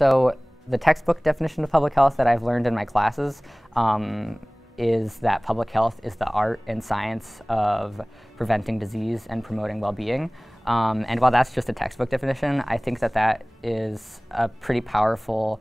So the textbook definition of public health that I've learned in my classes um, is that public health is the art and science of preventing disease and promoting well-being. Um, and while that's just a textbook definition, I think that that is a pretty powerful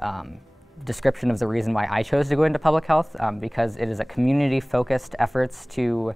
um, description of the reason why I chose to go into public health, um, because it is a community-focused efforts to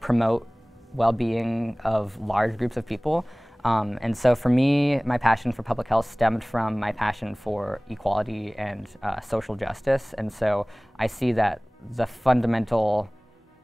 promote well-being of large groups of people. Um, and so for me, my passion for public health stemmed from my passion for equality and uh, social justice. And so I see that the fundamental,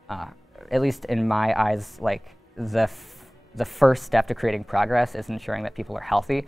uh, at least in my eyes, like the, the first step to creating progress is ensuring that people are healthy.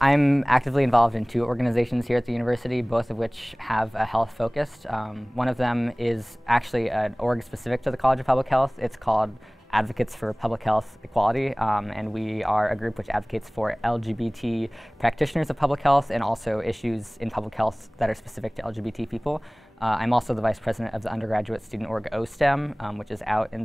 I'm actively involved in two organizations here at the university, both of which have a health focus. Um, one of them is actually an org specific to the College of Public Health. It's called Advocates for Public Health Equality, um, and we are a group which advocates for LGBT practitioners of public health and also issues in public health that are specific to LGBT people. Uh, I'm also the vice president of the undergraduate student org OSTEM, um, which is out in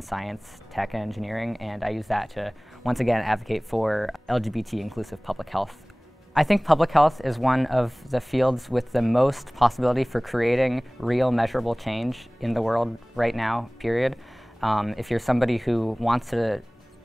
science, tech, and engineering, and I use that to once again advocate for LGBT inclusive public health. I think public health is one of the fields with the most possibility for creating real measurable change in the world right now, period. Um, if you're somebody who wants to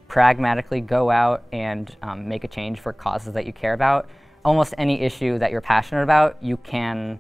pragmatically go out and um, make a change for causes that you care about, almost any issue that you're passionate about, you can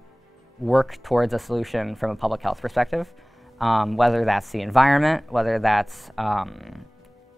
work towards a solution from a public health perspective. Um, whether that's the environment, whether that's um,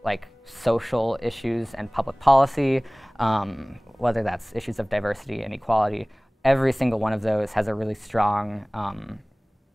like social issues and public policy, um, whether that's issues of diversity and equality, every single one of those has a really strong um,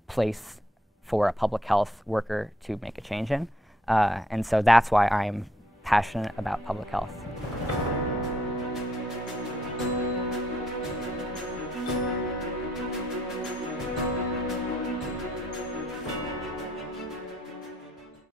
place for a public health worker to make a change in. Uh, and so that's why I'm passionate about public health.